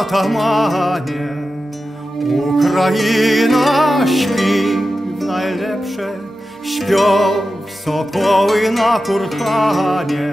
atamanie, Ukraina śpi najlepsze, śpią sokoły na kurhanie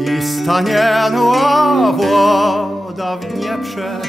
i stanienła woda w Dnieprze,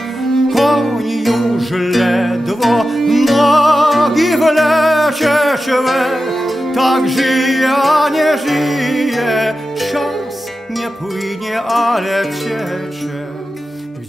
koń już ledwo nogi w lesie człek, tak żyje, a nie żyje, czas nie płynie, ale ciecze,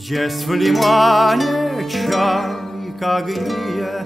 gdzie w limanie czajka gnije,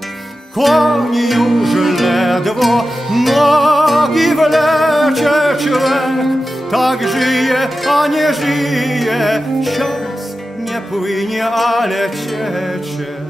koń już ledwo nogi w lesie człek, tak żyje, a nie żyje, czas nie płynie, ale ciecze,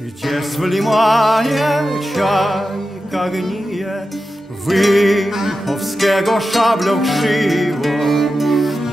gdzie w limanie czajka gnije, Wychowskiego szablą krzywo,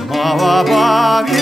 mała bawi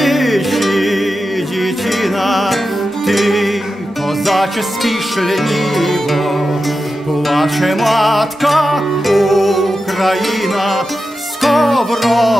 Даче спішленіво плаче матка Україна, сковорнечек,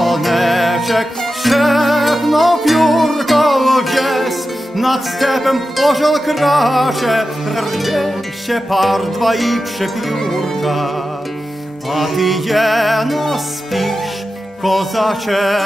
шепно п'юрко єс, над степем ожил краше, рве ще пар два і пшеп'юрка, а ти є спіш, козаче.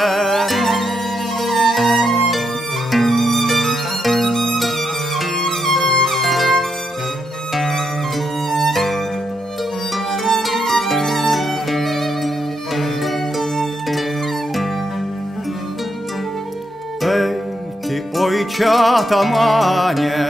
Ty ojcze atamanie,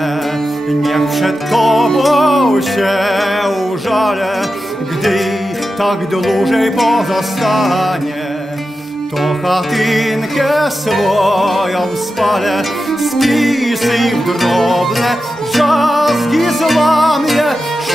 niech przed tobą się użale, gdy tak dłużej pozostanie. To chatynkę swoją spalę, spisy w drobne, drzazgi złamię,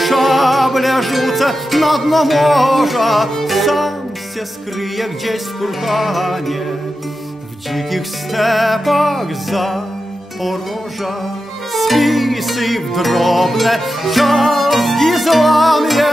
szable rzucę na dno morza, sam się skryję gdzieś w kurhanie, w dzikich stepach za poroża. Spisy w drobne, drzazgi złamię,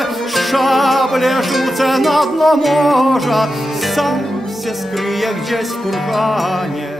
szable rzucę na dno morza, sam się skryję gdzieś w kurhanie,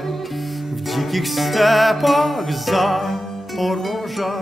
w dzikich stepach za poroża.